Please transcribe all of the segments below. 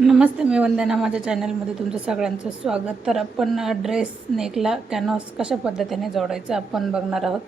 नमस्ते मी वंदना माझ्या चॅनलमध्ये तुमचं सगळ्यांचं स्वागत. तर आपण ड्रेस नेकला कॅनव्हास कशा पद्धतीने जोडायचं आपण बघणार आहोत.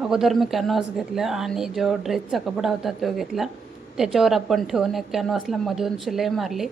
अगोदर मी कॅनव्हास घेतला आणि जो ड्रेसचा कपडा होता तो घेतला. त्याच्यावर आपण ठेवून एक कॅनव्हासला मधून शिलाई मारली.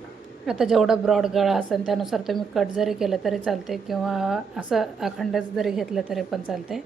आता जेवढा ब्रॉड गळा असेल त्यानुसार तुम्ही कट जरी केलं तरी चालते किंवा असं अखंड जरी घेतलं तरी पण चालते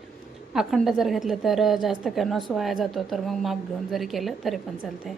अखंड जर घेतलं तर जास्त कॅनव्हास वाया जातो तर मग माप घेऊन जरी केलं तरी पण चालते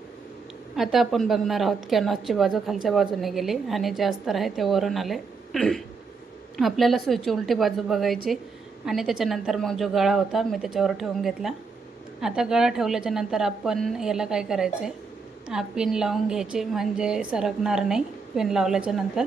आता आपण बघणार आहोत कॅनॉसची बाजू खालच्या बाजूने गेली. आणि जे अस्तर आहे ते वरून आले. आपल्याला सुईची उलटी बाजू बघायची आणि त्याच्यानंतर मग जो गळा होता मी त्याच्यावर ठेवून घेतला. आता गळा ठेवल्याच्या नंतर आपण याला काय करायचं आहे पिन लावून घ्यायची म्हणजे सरकणार नाही पिन लावल्याच्या नंतर.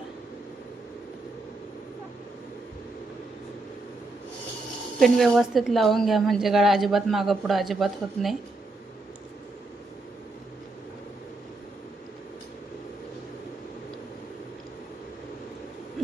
पिन व्यवस्थित लावून घ्या म्हणजे गळा अजिबात मागं पुढं अजिबात होत नाही.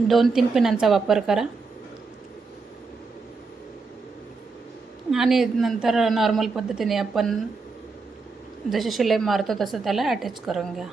दोन तीन पिनांचा वापर करा. आणि नंतर नॉर्मल पद्धतीने आपण जशी शिलाई मारतो तसं त्याला अटॅच करून घ्या.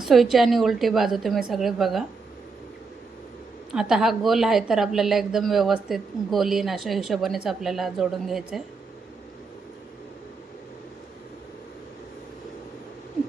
सोयीची आणि उलटी बाजू तुम्ही सगळे बघा. आता हा गोल आहे तर आपल्याला एकदम व्यवस्थित गोल येईन अशा हिशोबानेच आपल्याला जोडून घ्यायचं आहे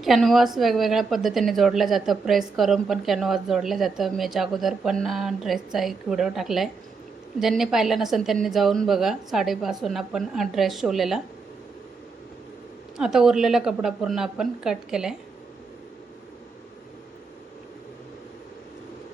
कॅनव्हास वेगवेगळ्या पद्धतीने जोडलं जातं. प्रेस करून पण कॅनव्हास जोडलं जातं. मी याच्या अगोदर पण ड्रेसचा एक व्हिडिओ टाकला आहे ज्यांनी पाहिलं नसेल त्यांनी जाऊन बघा. साडीपासून आपण ड्रेस शिवलेला. आता उरलेला कपडा पूर्ण आपण कट केला आहे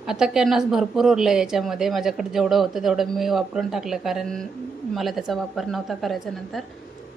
आता कॅनव्हास भरपूर उरलं आहे याच्यामध्ये. माझ्याकडे जेवढं होतं तेवढं मी वापरून टाकलं. कारण मला त्याचा वापर नव्हता करायचा नंतर.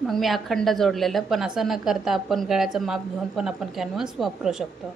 मग मी अखंड जोडलेलं पण असं न करता आपण गळ्याचं माप घेऊन पण आपण कॅनव्हास वापरू शकतो.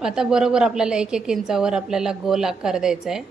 आता बरोबर आपल्याला एक एक इंचावर आपल्याला गोल आकार द्यायचा आहे.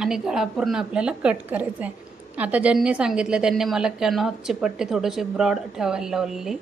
आणि गळा पूर्ण आपल्याला कट करायचा आहे. आता ज्यांनी सांगितलं त्यांनी मला कॅनव्हासची पट्टी थोडीशी ब्रॉड ठेवायला लावलेली.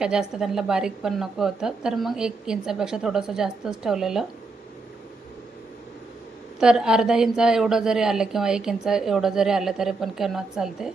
का जास्त त्यांना बारीक पण नको होतं. तर मग एक इंचापेक्षा थोडंसं जास्तच ठेवलेलं. तर अर्धा इंच एवढं जरी आलं किंवा एक इंच एवढं जरी आलं तरी पण कॅनव्हास चालते.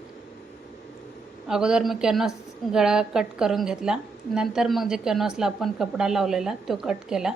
अगोदर मी कॅनव्हास गळा कट करून घेतला. नंतर मग जे कॅनव्हासला आपण कपडा लावलेला तो कट केला.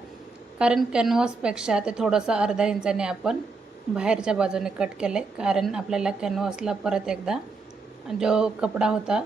कारण कॅनव्हासपेक्षा ते थोडंसं अर्धा इंचाने आपण बाहेरच्या बाजूने कट केले. कारण आपल्याला कॅनव्हासला परत एकदा जो कपडा होता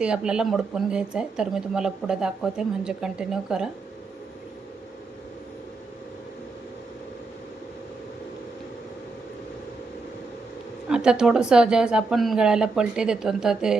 ते आपल्याला मोडपून घ्यायचं आहे तर मी तुम्हाला पुढं दाखवते. म्हणजे कंटिन्यू करा. आता थोडंसं ज्यावेळेस आपण गळ्याला पलटी देतो तर ते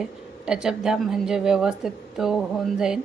टचअप द्या म्हणजे व्यवस्थित तो होऊन जाईल.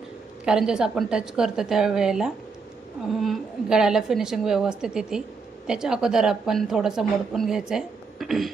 कारण जसं आपण टच करतो त्यावेळेला गळ्याला फिनिशिंग व्यवस्थित येते. त्याच्या अगोदर आपण थोडंसं मोडपून घ्यायचं आहे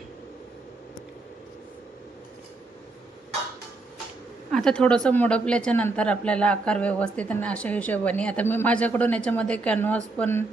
आता थोडंसं मोडपल्याच्या नंतर आपल्याला आकार व्यवस्थित आणि अशा हिशोबाने आता मी माझ्याकडून याच्यामध्ये कॅनव्हास पण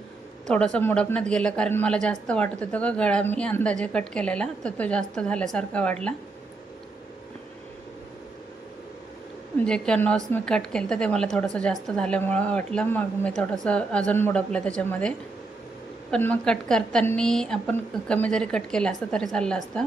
थोडंसं मुडपण्यात गेलं कारण मला जास्त वाटत होतं का गळा मी अंदाजे कट केलेला तर तो जास्त झाल्यासारखा वाटला. म्हणजे जे कॅनव्हास मी कट केलं तर ते मला थोडंसं जास्त झाल्यामुळं वाटलं मग मी थोडंसं अजून मुडपलं त्याच्यामध्ये. पण मग कट करताना आपण कमी जरी कट केलं असतं तरी चाललं असतं.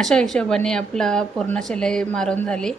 अशा हिशोबाने आपलं पूर्ण शिलाई मारून झाली.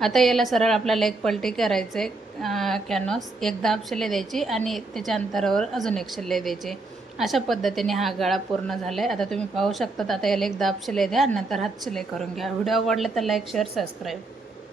आता याला सरळ आपल्याला एक पलटी करायचं आहे कॅनॉस. एक दाब शिलाई द्यायची आणि त्याच्या अंतरावर अजून एक शिलाई द्यायची. अशा पद्धतीने हा गळा पूर्ण झाला आहे आता तुम्ही पाहू शकता आता याला एक दाब शिलाई द्या नंतर हात शिलाई करून घ्या. व्हिडिओ आवडला तर लाईक शेअर सबस्क्राईब